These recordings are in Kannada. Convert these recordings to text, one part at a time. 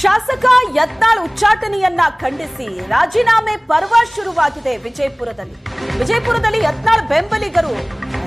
ಶಾಸಕ ಯತ್ನಾಳ್ ಉಚ್ಚಾಟನೆಯನ್ನ ಖಂಡಿಸಿ ರಾಜೀನಾಮೆ ಪರ್ವ ಶುರುವಾಗಿದೆ ವಿಜಯಪುರದಲ್ಲಿ. ವಿಜಯಪುರದಲ್ಲಿ ಯತ್ನಾಳ್ ಬೆಂಬಲಿಗರು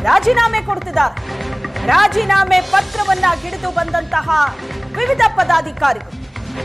ರಾಜೀನಾಮೆ ಕೊಡ್ತಿದ್ದಾರೆ. ರಾಜೀನಾಮೆ ಪತ್ರವನ್ನ ಹಿಡಿದು ಬಂದಂತಹ ವಿವಿಧ ಪದಾಧಿಕಾರಿಗಳು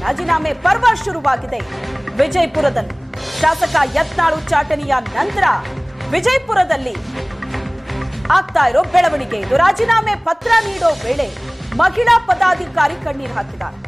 ರಾಜೀನಾಮೆ ಪರ್ವ ಶುರುವಾಗಿದೆ ವಿಜಯಪುರದಲ್ಲಿ. ಶಾಸಕ ಯತ್ನಾಳ್ ಉಚ್ಚಾಟನೆಯ ನಂತರ ವಿಜಯಪುರದಲ್ಲಿ ಆಗ್ತಾ ಇರೋ ಬೆಳವಣಿಗೆ ಇದು. ರಾಜೀನಾಮೆ ಪತ್ರ ನೀಡೋ ವೇಳೆ ಮಹಿಳಾ ಪದಾಧಿಕಾರಿ ಕಣ್ಣೀರು ಹಾಕಿದ್ದಾರೆ.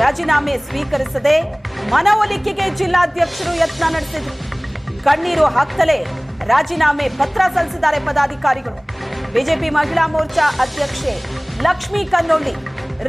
ರಾಜೀನಾಮೆ ಸ್ವೀಕರಿಸದೆ ಮನವೊಲಿಕೆಗೆ ಜಿಲ್ಲಾಧ್ಯಕ್ಷರು ಯತ್ನ ನಡೆಸಿದ್ರು. ಕಣ್ಣೀರು ಹಾಕ್ತಲೇ ರಾಜೀನಾಮೆ ಪತ್ರ ಸಲ್ಲಿಸಿದ್ದಾರೆ ಪದಾಧಿಕಾರಿಗಳು. ಬಿಜೆಪಿ ಮಹಿಳಾ ಮೋರ್ಚಾ ಅಧ್ಯಕ್ಷೆ ಲಕ್ಷ್ಮೀ ಕನ್ನೊಳ್ಳಿ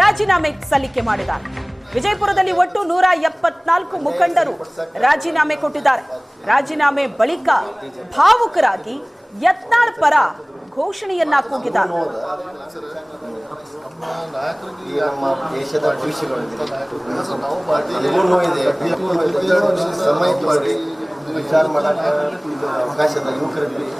ರಾಜೀನಾಮೆ ಸಲ್ಲಿಕೆ ಮಾಡಿದ್ದಾರೆ. ವಿಜಯಪುರದಲ್ಲಿ ಒಟ್ಟು ನೂರ ಎಪ್ಪತ್ನಾಲ್ಕು ಮುಖಂಡರು ರಾಜೀನಾಮೆ ಕೊಟ್ಟಿದ್ದಾರೆ. ರಾಜೀನಾಮೆ ಬಳಿಕ ಭಾವುಕರಾಗಿ ಯತ್ನಾಳ್ ಪರ ಘೋಷಣೆಯನ್ನ ಸಮಯಕ್ಕೆ ವಿಚಾರ ಮಾಡಕ್ಕೆ ಅವಕಾಶದ ಯುವಕರಿಗೆ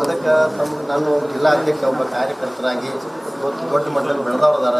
ಅದಕ್ಕೆ ತಮ್ಮ ನಾನು ಜಿಲ್ಲಾ ಅಧ್ಯಕ್ಷ ಒಬ್ಬ ಕಾರ್ಯಕರ್ತರಾಗಿ ಇವತ್ತು ದೊಡ್ಡ ಮಟ್ಟದಲ್ಲಿ ಬೆಳೆದವ್ರದಾರ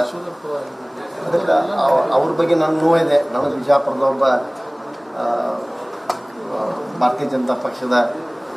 ಅದಕ್ಕೆ ಅವ್ರ ಬಗ್ಗೆ ನನ್ನ ನೋವಿದೆ. ನನಗೆ ಬಿಜಾಪುರದ ಒಬ್ಬ ಭಾರತೀಯ ಜನತಾ ಪಕ್ಷದ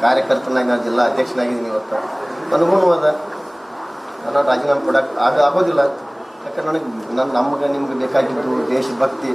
ಕಾರ್ಯಕರ್ತನಾಗಿ ನಾನು ಜಿಲ್ಲಾ ಅಧ್ಯಕ್ಷನಾಗಿದ್ದೀನಿ ಇವತ್ತು ಅನುಗುಣವಾದ ನಾನು ರಾಜೀನಾಮೆ ಕೊಡಕ್ಕೆ ಆಗ ಆಗೋದಿಲ್ಲ. ಯಾಕಂದ್ರೆ ನನಗೆ ನನ್ನ ನಮ್ಗೆ ನಿಮ್ಗೆ ಬೇಕಾಗಿದ್ದು ದೇಶಭಕ್ತಿ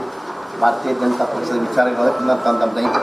ಭಾರತೀಯ ಜನತಾ ಪಕ್ಷದ ವಿಚಾರಗಳು ನಮ್ಮ ದೈಹಿಕ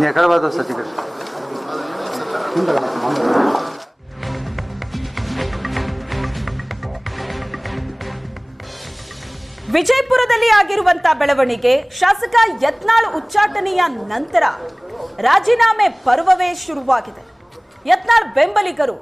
ನೀ ಎಕಡೆ ಬರ್ತಾವ ಸಚಿವರು ವಿಜಯಪುರದಲ್ಲಿ ಆಗಿರುವಂತ ಬೆಳವಣಿಗೆ ಶಾಸಕ ಯತ್ನಾಳ್ ಉಚ್ಚಾಟನೆಯ ನಂತರ ರಾಜೀನಾಮೆ ಪರ್ವವೇ ಶುರುವಾಗಿದೆ. ಯತ್ನಾಳ್ ಬೆಂಬಲಿಗರು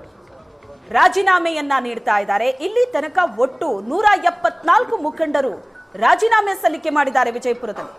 ರಾಜೀನಾಮೆಯನ್ನ ನೀಡ್ತಾ ಇದ್ದಾರೆ. ಇಲ್ಲಿ ತನಕ ಒಟ್ಟು ನೂರ ಎಪ್ಪತ್ನಾಲ್ಕು ಮುಖಂಡರು ರಾಜೀನಾಮೆ ಸಲ್ಲಿಕೆ ಮಾಡಿದ್ದಾರೆ ವಿಜಯಪುರದಲ್ಲಿ.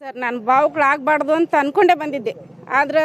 ಸರ್, ನಾನು ಭಾವುಗಳಾಗಬಾರ್ದು ಅಂತ ಅನ್ಕೊಂಡೇ ಬಂದಿದ್ದೆ. ಆದ್ರೆ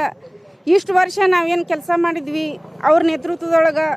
ಇಷ್ಟು ವರ್ಷ ನಾವೇನು ಕೆಲಸ ಮಾಡಿದ್ವಿ, ಅವ್ರ ನೇತೃತ್ವದೊಳಗೆ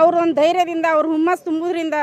ಅವ್ರ ಒಂದು ಧೈರ್ಯದಿಂದ, ಅವ್ರ ಹುಮ್ಮಸ್ ತುಂಬುದ್ರಿಂದ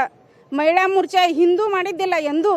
ಮಹಿಳಾ ಮೋರ್ಚಾ ಹಿಂದೂ ಮಾಡಿದ್ದಿಲ್ಲ ಎಂದೂ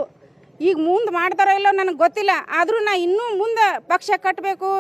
ಈಗ ಮುಂದೆ ಮಾಡ್ತಾರೋ ಇಲ್ಲೋ ನನಗೆ ಗೊತ್ತಿಲ್ಲ. ಆದರೂ ನಾ ಇನ್ನೂ ಮುಂದೆ ಪಕ್ಷ ಕಟ್ಟಬೇಕು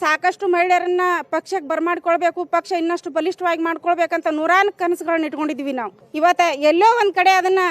ಸಾಕಷ್ಟು ಮಹಿಳೆಯರನ್ನ ಪಕ್ಷಕ್ಕೆ ಬರ್ಮಾಡ್ಕೊಳ್ಬೇಕು, ಪಕ್ಷ ಇನ್ನಷ್ಟು ಬಲಿಷ್ಠವಾಗಿ ಮಾಡ್ಕೊಳ್ಬೇಕಂತ ನೂರಾರು ಕನಸುಗಳನ್ನ ಇಟ್ಕೊಂಡಿದ್ವಿ ನಾವು. ಇವತ್ತು ಎಲ್ಲೋ ಒಂದು ಕಡೆ ಅದನ್ನು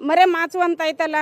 ಮರೆ ಮಾಚುವಂತಾಯ್ತಲ್ಲ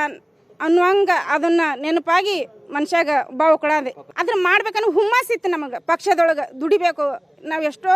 ಅನ್ನುವಂಗ ಅದನ್ನು ನೆನಪಾಗಿ ಮನುಷ್ಯಾಗ ಬಾವುಕಳಾದೆ ಆದ್ರೆ ಮಾಡ್ಬೇಕನ್ನೋ ಹುಮ್ಮಸ್ಸಿತ್ತು ನಮಗೆ. ಪಕ್ಷದೊಳಗೆ ದುಡಿಬೇಕು. ನಾವು ಎಷ್ಟೋ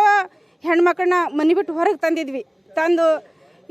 ಹೆಣ್ಮಕ್ಳನ್ನ ಮನೆ ಬಿಟ್ಟು ಹೊರಗೆ ತಂದಿದ್ವಿ. ತಂದು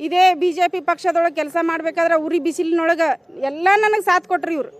ಇದೇ ಬಿ ಜೆ ಪಿ ಪಕ್ಷದೊಳಗೆ ಕೆಲಸ ಮಾಡಬೇಕಾದ್ರೆ ಉರಿ ಬಿಸಿಲಿನೊಳಗೆ ಎಲ್ಲ ನನಗೆ ಸಾಥ್ ಕೊಟ್ರಿ ಇವ್ರು.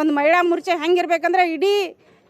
ಒಂದು ಮಹಿಳಾ ಮೂರ್ಛೆ ಹೆಂಗಿರ್ಬೇಕಂದ್ರೆ ಇಡೀ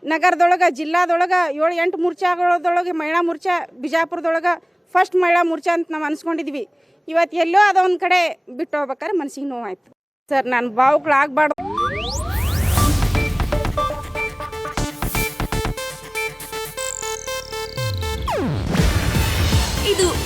ನಗರದೊಳಗೆ, ಜಿಲ್ಲಾದೊಳಗೆ ಏಳು ಎಂಟು ಮೋರ್ಚಾಗಳದೊಳಗೆ ಮಹಿಳಾ ಮೂರ್ಛೆ ಬಿಜಾಪುರದೊಳಗೆ ಫಸ್ಟ್ ಮಹಿಳಾ ಮೂರ್ಛೆ ಅಂತ ನಾವು ಅನ್ಸ್ಕೊಂಡಿದ್ವಿ. ಇವತ್ತು ಎಲ್ಲೋ ಅದೊಂದು ಕಡೆ ಬಿಟ್ಟು ಹೋಗ್ಬೇಕಾದ್ರೆ ಮನಸ್ಸಿಗೆ ನೋವಾಯ್ತು. ಸರ್, ನಾನು ಭಾವುಕಳಾಗಬಾರ್ದು